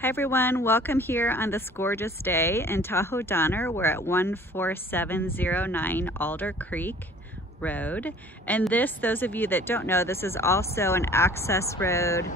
Hi everyone, welcome here on this gorgeous day in Tahoe Donner. We're at 14709 Alder Creek Road. And this, those of you that don't know, this is also an access road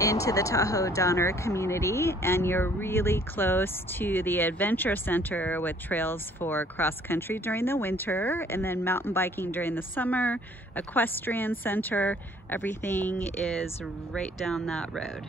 into the Tahoe Donner community and you're really close to the Adventure Center with trails for cross country during the winter and then mountain biking during the summer, equestrian center, everything is right down that road.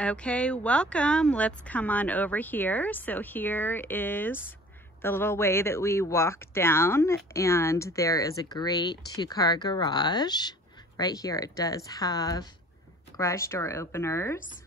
Okay, welcome. Let's come on over here. So here is the little way that we walk down and there is a great two-car garage. Right here it does have garage door openers.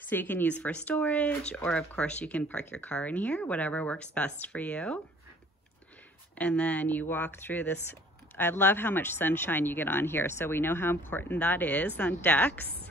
So you can use for storage or of course you can park your car in here, whatever works best for you. And then you walk through this, I love how much sunshine you get on here. So we know how important that is on decks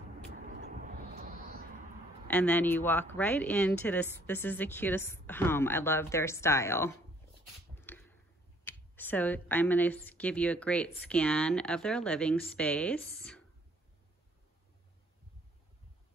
and then you walk right into this. This is the cutest home. I love their style. So I'm gonna give you a great scan of their living space.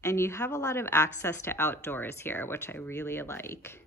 And you have a lot of access to outdoors here, which I really like.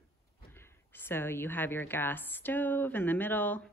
So you have your gas stove in the middle,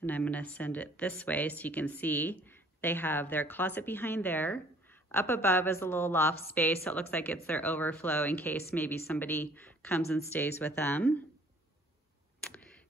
and I'm gonna send it this way so you can see. They have their closet behind there, up above is a little loft space, so it looks like it's their overflow in case maybe somebody comes and stays with them.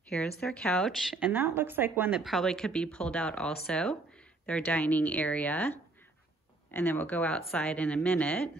Here's their couch, and that looks like one that probably could be pulled out also, their dining area. And then we'll go outside in a minute.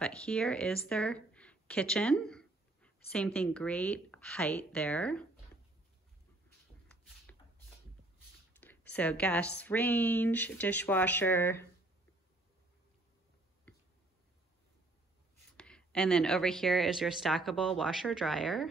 But here is their kitchen. Same thing, great height there. So gas range, dishwasher, And then over here is your stackable washer dryer.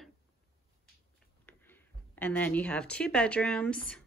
And then you have two bedrooms.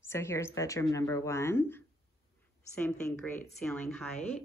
So here's bedroom number one. Same thing, great ceiling height.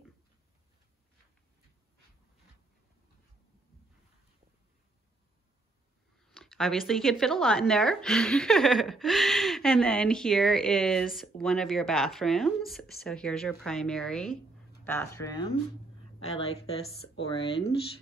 Obviously you could fit a lot in there. and then here is one of your bathrooms. So here's your primary bathroom. I like this orange.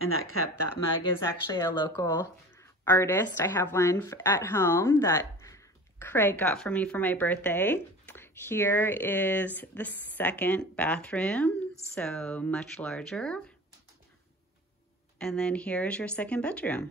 And that cup, that mug is actually a local artist. I have one at home that Craig got for me for my birthday. Here is the second bathroom, so much larger. And then here's your second bedroom.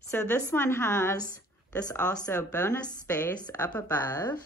So this one has this also bonus space up above.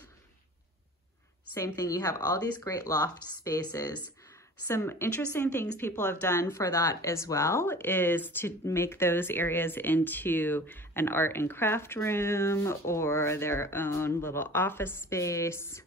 Same thing, you have all these great loft spaces. Some interesting things people have done for that as well is to make those areas into an art and craft room or their own little office space,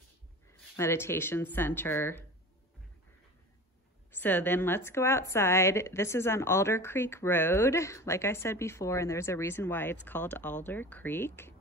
meditation center. So then let's go outside. This is on Alder Creek Road, like I said before, and there's a reason why it's called Alder Creek,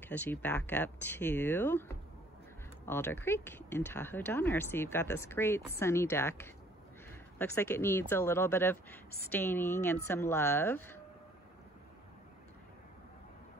because you back up to Alder Creek in Tahoe Donner. So you've got this great sunny deck. Looks like it needs a little bit of staining and some love.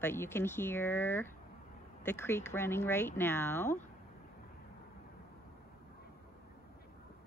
But you can hear the creek running right now.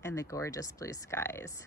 And the gorgeous blue skies.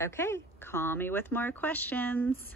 Okay, call me with more questions.